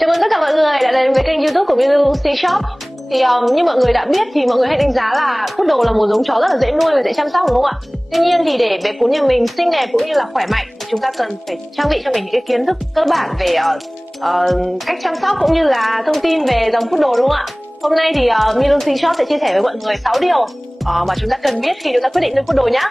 Chào mừng tất cả mọi người đã đến với kênh youtube của Lucy Shop thì um, như mọi người đã biết thì mọi người hãy đánh giá là Poodle là một giống chó rất là dễ nuôi và dễ chăm sóc đúng không ạ? Tuy nhiên thì để bé cún nhà mình xinh đẹp cũng như là khỏe mạnh thì chúng ta cần phải trang bị cho mình những cái kiến thức cơ bản về uh, uh, cách chăm sóc cũng như là thông tin về dòng Poodle đúng không ạ? Hôm nay thì ờ, uh, Lucy Shop sẽ chia sẻ với mọi người 6 điều uh, mà chúng ta cần biết khi chúng ta quyết định nuôi Poodle nhé.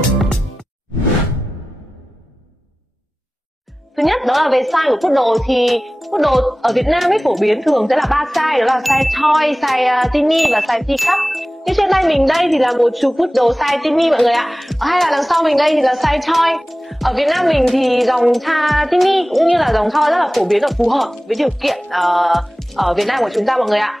Thứ nhất đó là về size của poodle thì poodle ở Việt Nam ấy phổ biến thường sẽ là ba size đó là size toy, size à, uh, tiny và size teacup. Như trên tay mình đây thì là một chú poodle size tiny mọi người ạ. Hay là đằng sau mình đây thì là size toy. Ở Việt Nam mình thì dòng tha tiny cũng như là dòng toy rất là phổ biến và phù hợp với điều kiện uh, ở Việt Nam của chúng ta mọi người ạ.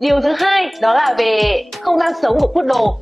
Điều thứ hai đó là về không gian sống của poodle đồ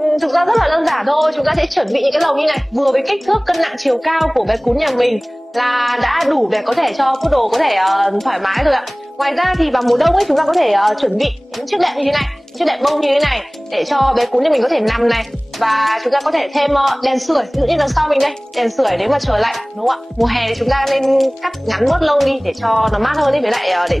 thực ra rất là đơn giản thôi chúng ta sẽ chuẩn bị những cái lồng như này vừa với kích thước cân nặng chiều cao của bé cún nhà mình là đã đủ để có thể cho poodle có thể uh, thoải mái rồi ạ. Ngoài ra thì vào mùa đông ấy chúng ta có thể uh, chuẩn bị những chiếc đệm như thế này chiếc đệm bông như thế này để cho bé cún nhà mình có thể nằm này. Và chúng ta có thể thêm uh, đèn sưởi ví dụ như đằng sau mình đây đèn sưởi nếu mà trời lạnh đúng không ạ? Mùa hè thì chúng ta nên cắt ngắn bớt lông đi để cho nó mát hơn đi với lại uh, để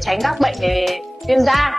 tránh các bệnh về viêm da.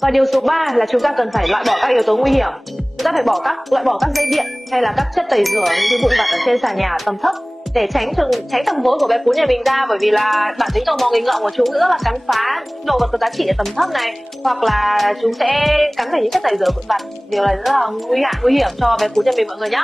Và điều số 3 là chúng ta cần phải loại bỏ các yếu tố nguy hiểm. Chúng ta phải bỏ các loại bỏ các dây điện hay là các chất tẩy rửa những vụn vặt ở trên sàn nhà tầm thấp để tránh thường tránh tầm vối của bé cún nhà mình ra bởi vì là bản tính tò mò nghịch ngợm của chúng rất là cắn phá đồ vật có giá trị ở tầm thấp này. Hoặc là chúng sẽ cắn phải những chất tẩy rửa vụn vặt điều này rất là nguy hại nguy hiểm cho bé cún nhà mình mọi người nhé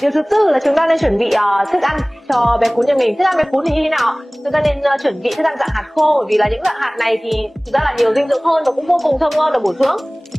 điều thứ tư là chúng ta nên chuẩn bị uh, thức ăn cho bé cún nhà mình. Thức ăn bé cún thì như thế nào? Chúng ta nên uh, chuẩn bị thức ăn dạng hạt khô bởi vì là những dạng hạt này thì thực ra là nhiều dinh dưỡng hơn và cũng vô cùng thơm ngon và bổ dưỡng.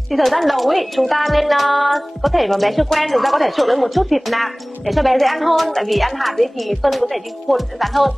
Thì thời gian đầu ấy chúng ta nên uh, có thể mà bé chưa quen chúng ta có thể trộn lên một chút thịt nạc để cho bé dễ ăn hơn tại vì ăn hạt ấy thì phân có thể đi khuôn sẽ dán hơn.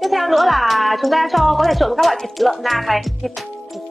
Tiếp theo nữa là chúng ta cho có thể trộn các loại thịt lợn nạc này thịt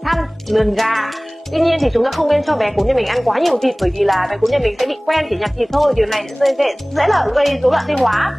thăn lườn gà. Tuy nhiên thì chúng ta không nên cho bé cún nhà mình ăn quá nhiều thịt bởi vì là bé cún nhà mình sẽ bị quen chỉ nhặt thịt thôi điều này sẽ dễ dễ là gây rối loạn tiêu hóa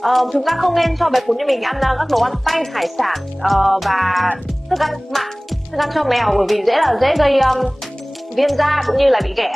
uh, chúng ta không nên cho bé cún như mình ăn uh, các đồ ăn tanh hải sản uh, và thức ăn mặn thức ăn cho mèo bởi vì dễ là dễ gây um, viêm da cũng như là bị ghẻ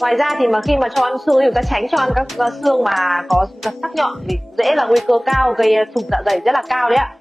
ngoài ra thì mà khi mà cho ăn xương thì chúng ta tránh cho ăn các uh, xương mà có sắc nhọn vì dễ là nguy cơ cao gây thủng dạ dày rất là cao đấy ạ.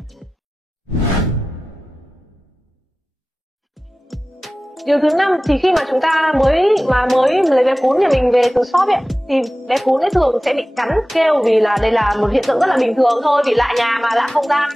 Điều thứ năm thì khi mà chúng ta mới mà mới lấy bé cún nhà mình về từ shop ấy thì bé cún ấy thường sẽ bị cắn kêu vì là đây là một hiện tượng rất là bình thường thôi vì lạ nhà mà lạ không gian.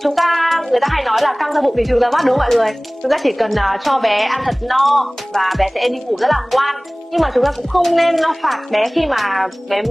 Chúng ta người ta hay nói là căng ra bụng thì trừ ra mắt đúng không mọi người? Chúng ta chỉ cần uh, cho bé ăn thật no và bé sẽ đi ngủ rất là ngoan. Nhưng mà chúng ta cũng không nên nó phạt bé khi mà bé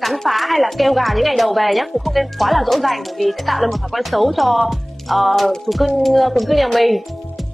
cắn phá hay là kêu gà những ngày đầu về nhé cũng không nên quá là dỗ dành bởi vì sẽ tạo ra một thói quen xấu cho ờ, uh, thú cưng ờ, cún cưng nhà mình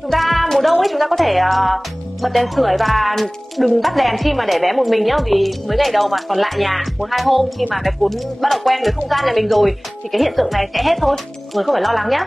chúng ta mùa đông ấy chúng ta có thể uh, bật đèn sưởi và đừng tắt đèn khi mà để bé một mình nhá vì mới ngày đầu mà còn lại nhà một hai hôm khi mà bé cún bắt đầu quen với không gian nhà mình rồi thì cái hiện tượng này sẽ hết thôi. Người không phải lo lắng nhé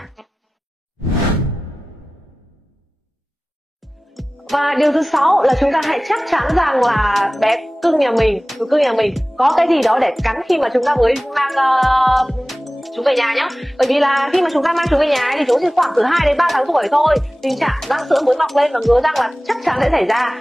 và điều thứ sáu là chúng ta hãy chắc chắn rằng là bé cưng nhà mình chú cưng nhà mình có cái gì đó để cắn khi mà chúng ta mới mang uh, chúng về nhà nhá. Bởi vì là khi mà chúng ta mang chúng về nhà thì chúng chỉ khoảng từ 2 đến 3 tháng tuổi thôi. Tình trạng răng sữa mới mọc lên và ngứa răng là chắc chắn sẽ xảy ra.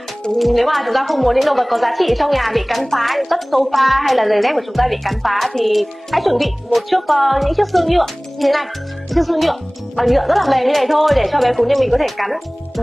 Nếu mà chúng ta không muốn những đồ vật có giá trị trong nhà bị cắn phá tất sofa hay là giày dép của chúng ta bị cắn phá thì hãy chuẩn bị một chiếc uh, những chiếc xương nhựa. Như thế này chiếc xương nhựa bằng nhựa rất là mềm như này thôi để cho bé cún nhà mình có thể cắn.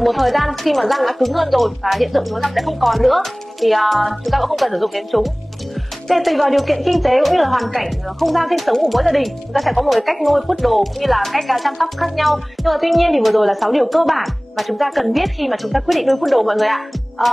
Một thời gian khi mà răng đã cứng hơn rồi và hiện tượng ngứa răng sẽ không còn nữa thì uh, chúng ta cũng không cần sử dụng đến chúng Thế tùy vào điều kiện kinh tế cũng như là hoàn cảnh ờ, không gian sinh sống của mỗi gia đình chúng ta sẽ có một cái cách nuôi poodle cũng như là cách à, chăm sóc khác nhau. Nhưng mà tuy nhiên thì vừa rồi là 6 điều cơ bản mà chúng ta cần biết khi mà chúng ta quyết định nuôi poodle mọi người ạ. À,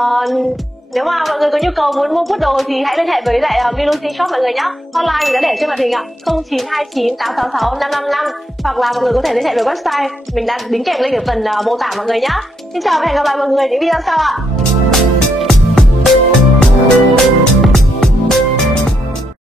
nếu mà mọi người có nhu cầu muốn mua poodle thì hãy liên hệ với lại ờ, uh, Veloci Shop mọi người nhé hotline mình đã để trên màn hình ạ 0929 866 555 hoặc là mọi người có thể liên hệ với website mình đã đính kèm link ở phần uh, mô tả mọi người nhé xin chào và hẹn gặp lại mọi người những video sau ạ.